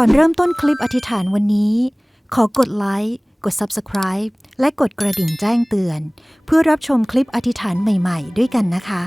ก่อนเริ่มต้นคลิปอธิษฐานวันนี้ ขอกดไลค์กด Subscribe และกดกระดิ่งแจ้งเตือน เพื่อรับชมคลิปอธิษฐานใหม่ๆ ด้วยกันนะคะ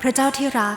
พระเจ้าที่รัก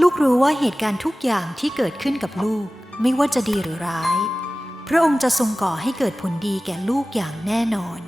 ลูกรู้ว่าเหตุการณ์ทุกอย่างที่เกิดขึ้นกับลูก ไม่ว่าจะดีหรือร้าย พระองค์จะทรงก่อให้เกิดผลดีแก่ลูกอย่างแน่นอน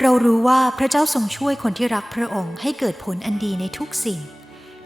เรารู้ว่าพระเจ้าทรงช่วยคนที่รักพระองค์ให้เกิดผลอันดีในทุกสิ่ง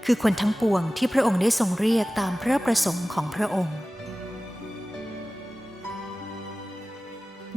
คือคนทั้งปวงที่พระองค์ได้ทรงเรียกตามพระประสงค์ของพระองค์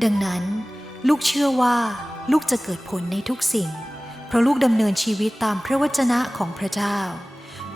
ดังนั้น ลูกเชื่อว่าลูกจะเกิดผลในทุกสิ่ง เพราะลูกดำเนินชีวิตตามพระวจนะของพระเจ้า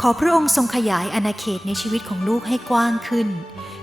ขอพระองค์ทรงขยายอาณาเขตในชีวิตของลูกให้กว้างขึ้น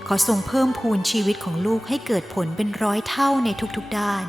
ขอทรงเพิ่มพูนชีวิตของลูกให้เกิดผลเป็นร้อยเท่าในทุกๆด้าน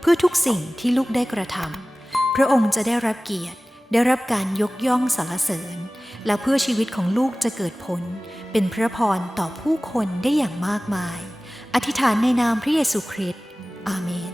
เพื่อทุกสิ่งที่ลูกได้กระทำพระองค์จะได้รับเกียรติ ได้รับการยกย่องสรรเสริญ และเพื่อชีวิตของลูกจะเกิดผล เป็นพระพรต่อผู้คนได้อย่างมากมาย อธิษฐานในนามพระเยซูคริสต์อาเมน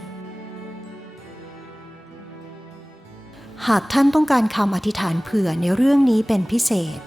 หากท่านต้องการคำอธิษฐานเผื่อในเรื่องนี้เป็นพิเศษ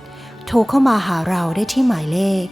โทรเข้ามาหาเราได้ที่หมายเลข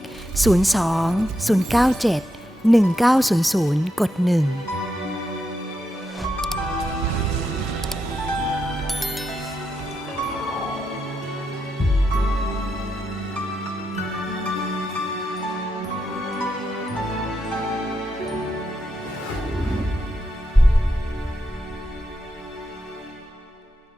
02 097 1900 กด 1